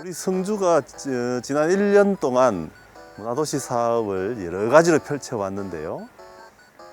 우리 성주가 저- 지난 1년 동안 문화도시 사업을 여러 가지로 펼쳐왔는데요.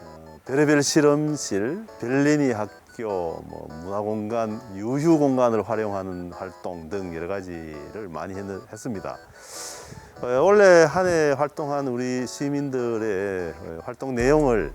어, 별의별 실험실, 별린이 학교, 뭐 문화공간, 유휴공간을 활용하는 활동 등 여러 가지를 많이 했, 했습니다. 어, 올해 한해 활동한 우리 시민들의 어, 활동 내용을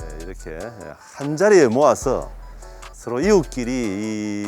예, 이렇게 한 자리에 모아서 서로 이웃끼리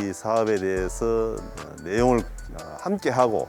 이 사업에 대해서 어, 내용을 어, 함께 하고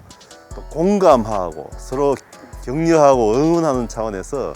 또 공감하고 서로 격려하고 응원하는 차원에서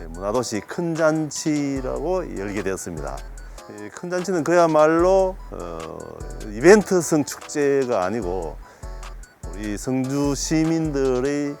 예, 문화도시 큰 잔치라고 열게 되었습니다. 이큰 잔치는 그야말로 어, 이벤트성 축제가 아니고 우리 성주 시민들의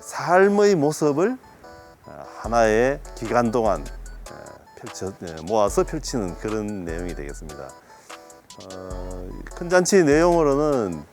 삶의 모습을 어, 하나의 기간 동안 어, 펼쳐 예, 모아서 펼치는 그런 내용이 되겠습니다. 어, 큰 잔치 내용으로는 어,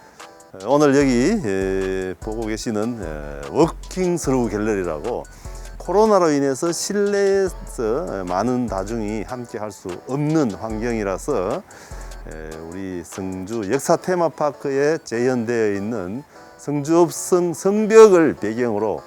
오늘 여기 예, 보고 계시는 예, 워킹 스루 갤러리라고 코로나로 인해서 실내에서 많은 다중이 함께 할 수 없는 환경이라서 예, 우리 성주 역사 테마파크에 재현되어 있는 성주읍성 성벽을 배경으로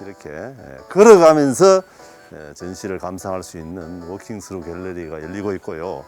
이렇게 예, 걸어가면서 예, 전시를 감상할 수 있는 워킹 스루 갤러리가 열리고 있고요.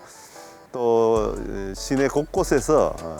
또 예, 시내 곳곳에서 어, 이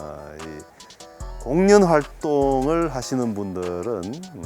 공연 활동을 하시는 분들은 음,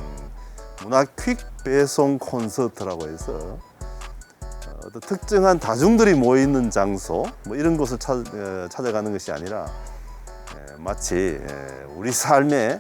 문화 퀵 배송 콘서트라고 해서 어, 어떤 특정한 다중들이 모여 있는 장소 뭐 이런 곳을 찾, 어, 찾아가는 것이 아니라 에, 마치 에, 우리 삶의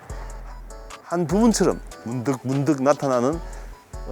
한 부분처럼 문득 문득 나타나는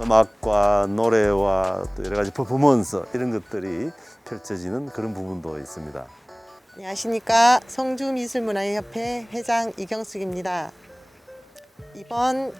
음악과 노래와 또 여러 가지 퍼포먼스 이런 것들이 펼쳐지는 그런 부분도 있습니다. 안녕하십니까 성주미술문화협회 회장 이경숙입니다. 이번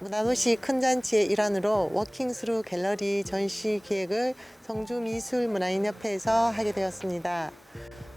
문화도시 큰 잔치의 일환으로 워킹스루 갤러리 전시 기획을 성주미술문화인협회에서 하게 되었습니다.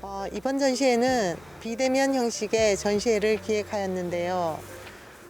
어, 이번 전시회는 비대면 형식의 전시회를 기획하였는데요.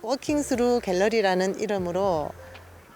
워킹스루 갤러리라는 이름으로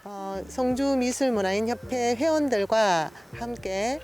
어, 성주미술문화인협회 회원들과 함께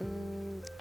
음,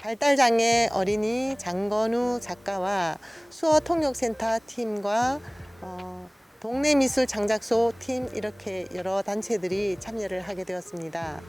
발달장애 어린이 장건우 작가와 수어통역센터 팀과 어, 동네 미술 장작소 팀 이렇게 여러 단체들이 참여를 하게 되었습니다.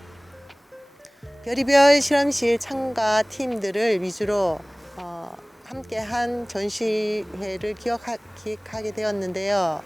별의별 실험실 참가 팀들을 위주로 어, 함께한 전시회를 기억하, 기획하게 되었는데요.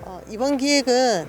어, 이번 기획은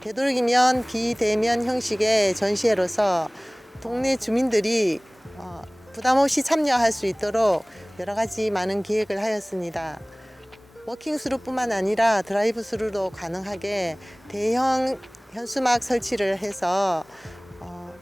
되도록이면 비대면 형식의 전시회로서 동네 주민들이 어, 부담 없이 참여할 수 있도록 여러 가지 많은 기획을 하였습니다. 워킹 스루뿐만 아니라 드라이브 스루도 가능하게 대형 현수막 설치를 해서 어,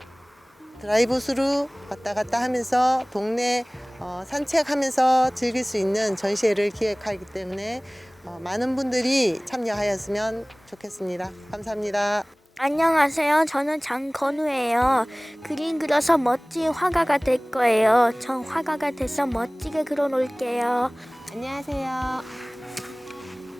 드라이브 스루 왔다 갔다 하면서 동네 어, 산책하면서 즐길 수 있는 전시회를 기획하기 때문에 어, 많은 분들이 참여하였으면 좋겠습니다. 감사합니다. 안녕하세요. 저는 장건우예요. 그림 그려서 멋진 화가가 될 거예요. 전 화가가 돼서 멋지게 그려 놓을게요. 안녕하세요.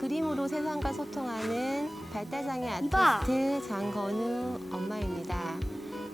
그림으로 세상과 소통하는 발달장애. 아티스트 장건우 엄마입니다.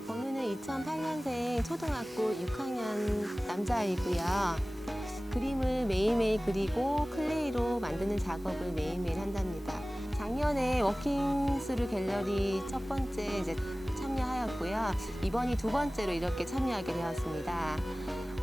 건우는 2008년생 초등학교 6학년 남자아이고요. 그림을 매일매일 그리고 클레이로 만드는 작업을 매일매일 한답니다. 작년에 워킹스루 갤러리 첫 번째 이제 참여하였고요. 이번이 두 번째로 이렇게 참여하게 되었습니다.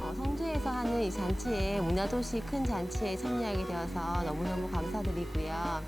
어, 성주에서 하는 이 잔치에 문화도시 큰 잔치에 참여하게 되어서 너무너무 감사드리고요.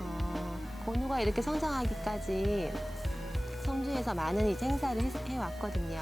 어, 건우가 이렇게 성장하기까지 성주에서 많은 이제 행사를 해- 해왔거든요.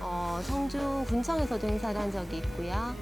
어, 성주 군청에서도 행사를 한 적이 있고요.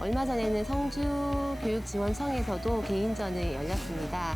네, 얼마 전에는 성주 교육지원청에서도 개인전을 열렸습니다.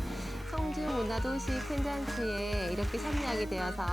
성주 문화도시 큰 잔치에 이렇게 참여하게 되어서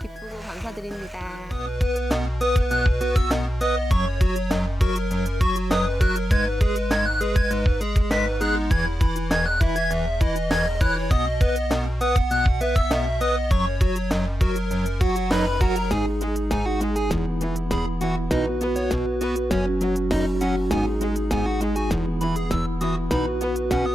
기쁘고 감사드립니다.